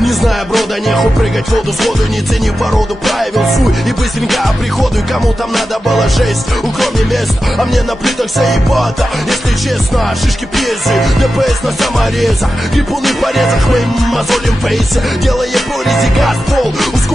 Не зная брода, неху прыгать в воду сходу Не цени породу, правил суй И быстренько оприходуй, кому там надо было жесть Укромнее место, а мне на плитах заебато Если честно, шишки пьесы ДПС на саморезах Гриппуны в порезах, мы мозолим фейсы Делая прорези, газ,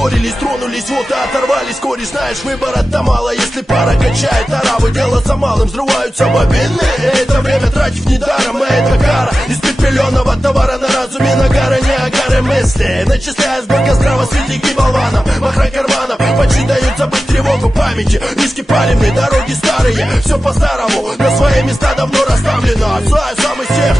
Ускорились, тронулись, вот и оторвались. Кори, знаешь, выбора-то мало. Если пара качает оравы, дело за малым. Взрываются бобины, это время тратив недаром. А это кара из пепеленого товара На разуме нагара, не агары мысли. Начисляя сборка здраво светики болванов Махрай карманов, почти дают забыть тревогу памяти. Риски палевные, дороги старые. Все по-старому, на свои места давно расставлено. Отца сам из тех,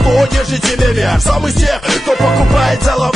кто держит тебе вверх Сам из тех, кто покупает Тот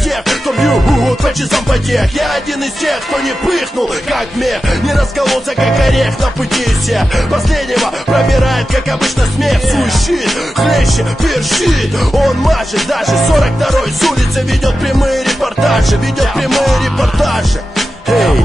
из тех, кто бьют по часам потех Я один из тех, кто не пыхнул, как мех. Не раскололся, как орех на пути всех. Последнего пробирает, как обычно, смех. Суещит, хлеще, перщит Он мажет даже 42-й с улицы Ведет прямые репортажи, ведет прямые репортажи. Эй,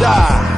да,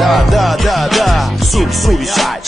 Da, da, da, da Super suicide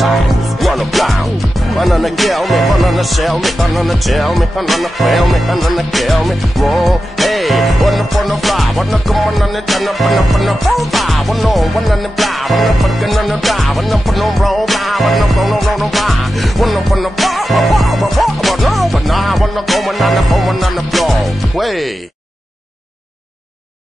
Wanna bound Banana kill me Banana shell me Banana tell me Banana fail me Banana kill me Roll Hey Wanna wanna fly Wanna come on on the turn up Wanna wanna roll fly Wanna wanna fly Wanna fucking on the fly Wanna wanna roll fly Wanna wanna roll fly Wanna wanna fly, Wanna wanna roll Wanna wanna go Wanna wanna flow Wait